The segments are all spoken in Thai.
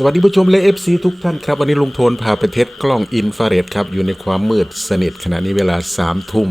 สวัสดีผู้ชมและ FC ทุกท่านครับ วันนี้ลุงโทนพาไปเทสกล้องอินฟราเรดครับ อยู่ในความมืดสนิทขณะนี้เวลา3ามทุ่ม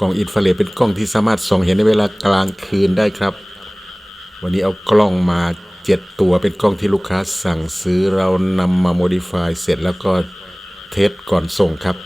กล้องอินฟราเรดเป็นกล้องที่สามารถส่องเห็นในเวลากลางคืนได้ครับ วันนี้เอากล้องมา 7 ตัวเป็นกล้องที่ลูกค้าสั่งซื้อเรานำมาโมดิฟายเสร็จแล้วก็เทสก่อนส่งครับ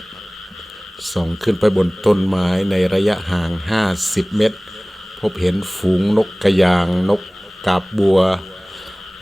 ส่องขึ้นไปบนต้นไม้ในระยะห่าง 50 เมตร พบเห็นฝูงนกกระยางนกกาบบัว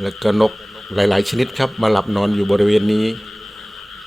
แล้วก็นก หลาย ๆ ชนิดครับมาหลับนอนอยู่บริเวณนี้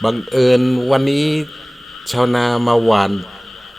บังเอิญวันนี้ชาวนามาหว่าน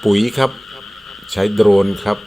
ปุ๋ยครับ ใช้โดรนครับ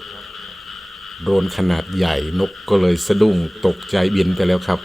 โดรนขนาดใหญ่นกก็เลยสะดุ้งตกใจบินไปแล้วครับ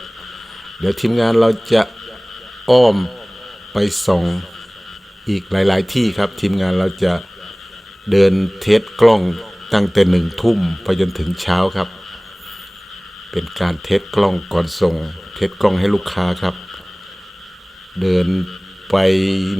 เดี๋ยวทีมงานเราจะอ้อมไปส่องอีกหลาย ๆ ที่ครับ ทีมงานเราจะเดินเทสกล้องตั้งแต่หนึ่งทุ่มไปจนถึงเช้าครับ เป็นการเทสกล้องก่อนส่ง เทสกล้องให้ลูกค้าครับ เดินไป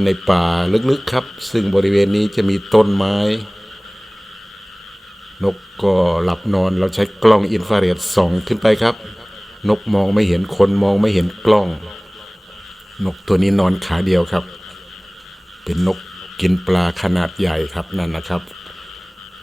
ในป่าลึกๆครับ ซึ่งบริเวณนี้จะมีต้นไม้ นกก็หลับนอนเราใช้กล้องอินฟราเรดส่องขึ้นไปครับ นกมองไม่เห็นคนมองไม่เห็นกล้อง นกตัวนี้นอนขาเดียวครับ เป็นนกกินปลาขนาดใหญ่ครับนั่นนะครับ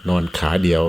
นอนขาเดียว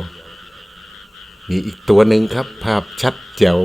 มีอีกตัวหนึ่งครับ ภาพชัดแจ๋ว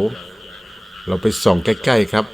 เราไปส่องใกล้ ๆ ครับ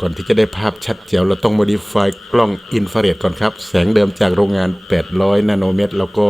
ก่อนที่จะได้ภาพชัดแจ๋ว เราต้อง modify กล้องอินฟราเรดก่อนครับ แสงเดิมจากโรงงาน 800 นาโนเมตร แล้วก็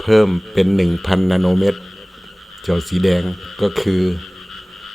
เพิ่มเป็น 1,000 นาโนเมตรจอสีแดงก็คือ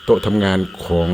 โต๊ะทำงานของ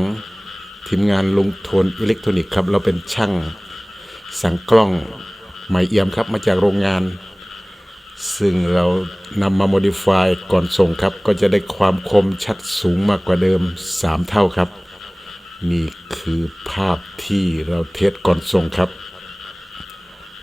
ทีมงานลงโทนอิเล็กทรอนิกส์ครับ เราเป็นช่างสั่งกล้องใหม่เอียมครับ มาจากโรงงาน ซึ่งเรานำมา modify ก่อนส่งครับ ก็จะได้ความคมชัดสูงมากกว่าเดิม 3 เท่าครับ นี่คือภาพที่เราเทสก่อนส่งครับ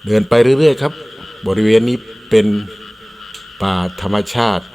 เดินไปเรื่อยๆครับ บริเวณนี้เป็นป่าธรรมชาติ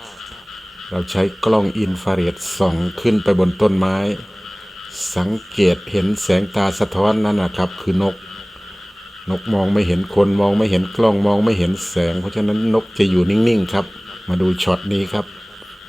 เราใช้กล้องอินฟราเรดส่องขึ้นไปบนต้นไม้ สังเกตเห็นแสงตาสะท้อนนั่นนะครับคือนก นกมองไม่เห็นคนมองไม่เห็นกล้องมองไม่เห็นแสง เพราะฉะนั้นนกจะอยู่นิ่งๆครับ มาดูช็อตนี้ครับ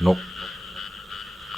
นก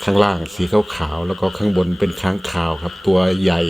ข้างล่างสีขาวๆแล้วก็ข้างบนเป็นค้างคาวครับ ตัวใหญ่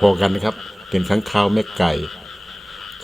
พอๆกันนะครับ เป็นค้างคาวแม่ไก่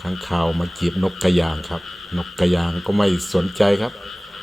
ค้างคาวมาจีบนกกระยางครับ นกกระยางก็ไม่สนใจครับ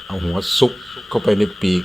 เอาหัวซุกเข้าไปในปีก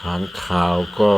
ค้างคาวก็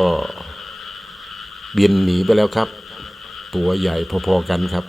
บินหนีไปแล้วครับ ตัวใหญ่พอๆกันครับ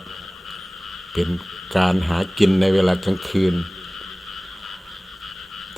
เป็นการหากินในเวลากลางคืน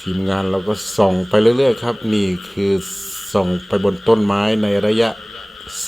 ทีมงานเราก็ส่องไปเรื่อย ๆ ครับ นี่คือส่องไปบนต้นไม้ในระยะ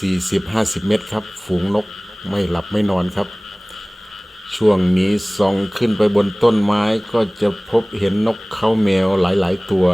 40-50 เมตรครับ ฝูงนกไม่หลับไม่นอนครับ ช่วงนี้ส่องขึ้นไปบนต้นไม้ก็จะพบเห็นนกเขาแมวหลาย ๆ ตัว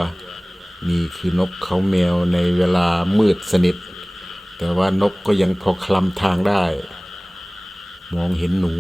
นี่คือนกเขาแมวในเวลามืดสนิท แต่ว่านกก็ยังพอคลำทางได้ มองเห็นหนู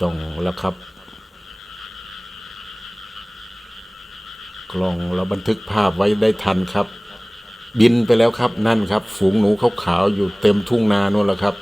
จ้องแล้วครับ กล้องเราบันทึกภาพไว้ได้ทันครับ บินไปแล้วครับนั่นครับ ฝูงหนูขาวๆอยู่เต็มทุ่งนาโน่นแหละครับ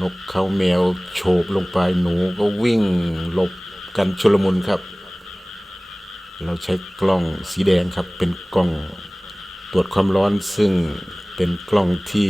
นกเขาแมวโฉบลงไปหนูก็วิ่งหลบกันชุลมุนครับ เราใช้กล้องสีแดงครับ เป็นกล้องตรวจความร้อนซึ่งเป็นกล้องที่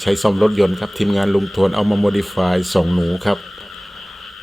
ใช้ซ่อมรถยนต์ครับ ทีมงานลุงโทนเอามาโมดิฟายส่องหนูครับ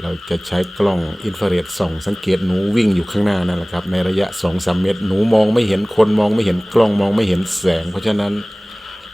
เราจะใช้กล้องอินฟราเรดส่องสังเกตหนูวิ่งอยู่ข้างหน้านั่นแหละครับ ในระยะ2-3เมตร หนูมองไม่เห็นคนมองไม่เห็นกล้องมองไม่เห็นแสง เพราะฉะนั้น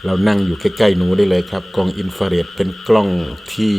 เรานั่งอยู่ใกล้ๆหนูได้เลยครับ กล้องอินฟราเรดเป็นกล้องที่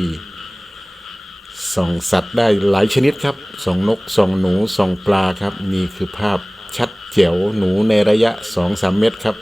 ส่องสัตว์ได้หลายชนิดครับส่องนกส่องหนูส่องปลาครับ นี่คือภาพชัดแจ๋วหนูในระยะ2-3เมตรครับ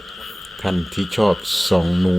ท่านที่ชอบส่องหนู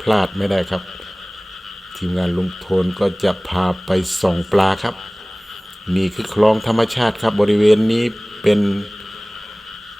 พลาดไม่ได้ครับ ทีมงานลุงโทนก็จะพาไปส่องปลาครับ นี่คือคลองธรรมชาติครับบริเวณนี้เป็น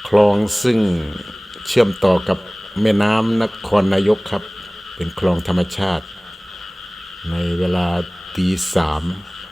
คลองซึ่งเชื่อมต่อกับแม่น้ำนครนายกครับ เป็นคลองธรรมชาติ ในเวลาตีสาม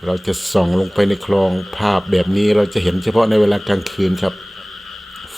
เราจะส่องลงไปในคลองภาพแบบนี้เราจะเห็นเฉพาะในเวลากลางคืนครับ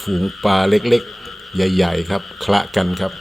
ฝูงปลาเล็กๆ ใหญ่ ๆ ครับ คละกันครับ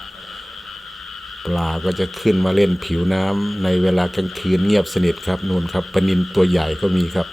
ปลาก็จะขึ้นมาเล่นผิวน้ำในเวลากลางคืนเงียบสนิทครับนู่นครับปลานินตัวใหญ่ก็มีครับ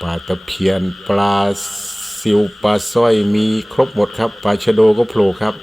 ปลาตะเพียนปลาซิวปลาสร้อยมีครบหมดครับปลาชะโดก็โผล่ครับ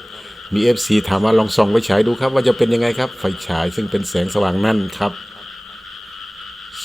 มี FC ถามว่าลองส่องไฟฉายดูครับ ว่าจะเป็นยังไงครับ ไฟฉายซึ่งเป็นแสงสว่างนั่นครับ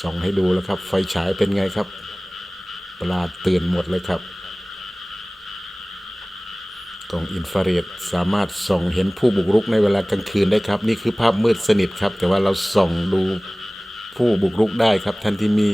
ส่องให้ดูแล้วครับ ไฟฉายเป็นไงครับ ปลาตื่นหมดเลยครับ กล้องอินฟราเรดสามารถส่องเห็นผู้บุกรุกในเวลากลางคืนได้ครับ นี่คือภาพมืดสนิทครับ แต่ว่าเราส่องดูผู้บุกรุกได้ครับท่านที่มี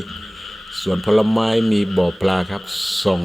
สวนผลไม้มีบ่อปลาครับส่อง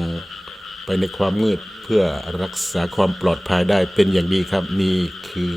ไปในความมืดเพื่อรักษาความปลอดภัยได้เป็นอย่างดีครับ นี่คือ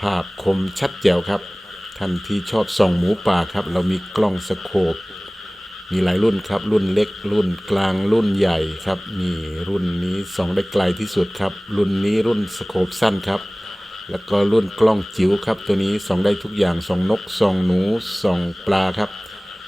ภาพคมชัดแจ๋วครับ ท่านที่ชอบส่องหมูป่าครับ เรามีกล้องสโคป มีหลายรุ่นครับ รุ่นเล็ก รุ่นกลางรุ่นใหญ่ครับ นี่รุ่นนี้ส่องได้ไกลที่สุดครับ รุ่นนี้รุ่นสโคปสั้นครับ แล้วก็รุ่นกล้องจิ๋วครับ ตัวนี้ส่องได้ทุกอย่างส่องนกส่องหนูส่องปลาครับ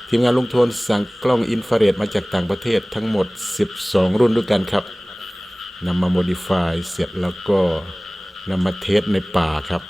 ทีมงานลุงโทนสั่งกล้องอินฟราเรดมาจากต่างประเทศทั้งหมด 12 รุ่นด้วยกันครับนำมาโมดิฟายเสร็จแล้วก็นำมาเทสในป่าครับ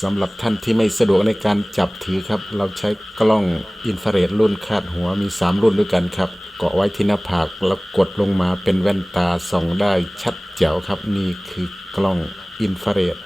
สำหรับท่านที่ไม่สะดวกในการจับถือครับ เราใช้กล้องอินฟราเรดรุ่นคาดหัวมี 3 รุ่นด้วยกันครับ เกาะไว้ที่หน้าผากแล้วกดลงมาเป็นแว่นตาส่องได้ชัดแจ๋วครับ นี่คือกล้องอินฟราเรด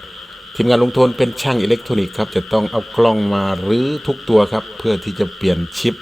ทีมงานลงทุนเป็นช่างอิเล็กทรอนิกส์ครับ จะต้องเอากล้องมารื้อทุกตัวครับ เพื่อที่จะเปลี่ยนชิป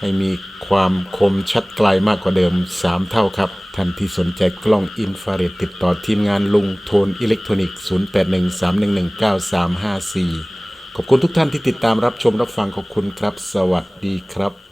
ให้มีความคมชัดไกลมากกว่าเดิม 3 เท่าครับ ท่านที่สนใจกล้องอินฟราเรดติดต่อทีมงานลุงโทนอิเล็กทรอนิกส์ 0813119354 ขอบคุณทุกท่านที่ติดตามรับชมรับฟังขอบคุณครับ สวัสดีครับ